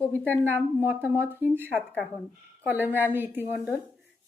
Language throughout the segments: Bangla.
কবিতার নাম মতামতহীন সাতকাহন। কলমে আমি ইতিমণ্ডল,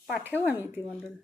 পাঠেও আমি ইতিমণ্ডল।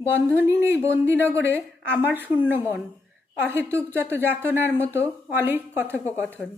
বন্ধনহীন এই বন্দিনগরে আমার শূন্য মন, অহেতুক যত যাতনার মতো অলিক কথোপকথন।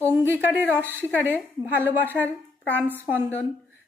অঙ্গীকারের অস্বীকারে ভালোবাসার প্রাণ স্পন্দন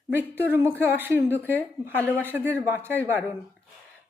মৃত্যুর মুখে অসীম দুঃখে ভালোবাসাদের বাঁচাই বারণ।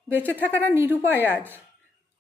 বেঁচে থাকারা নিরুপায় আজ,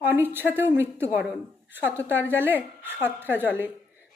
অনিচ্ছাতেও মৃত্যুবরণ। সততার জালে সত্রা জলে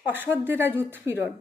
অসদ্যের আজ উৎপীড়ন।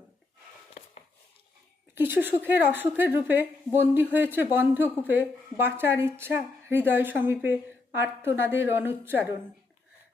কিছু সুখের অসুখের রূপে বন্দী হয়েছে বন্ধকূপে বাঁচার ইচ্ছা হৃদয় সমীপে আর্তনাদের অনুচ্চারণ।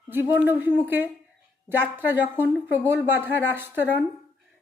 জীবন অভিমুখে যাত্রা যখন প্রবল বাধার আস্তরণ,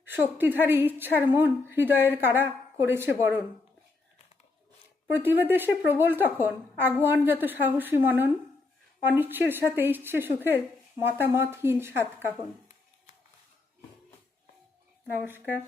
শক্তিধারী ইচ্ছার মন হৃদয়ের কারা করেছে বরণ। প্রতিবাদেশে প্রবল তখন আগুয়ান যত সাহসী মনন, অনিচ্ছের সাথে ইচ্ছে সুখের মতামতহীন সাতকাহন। নমস্কার।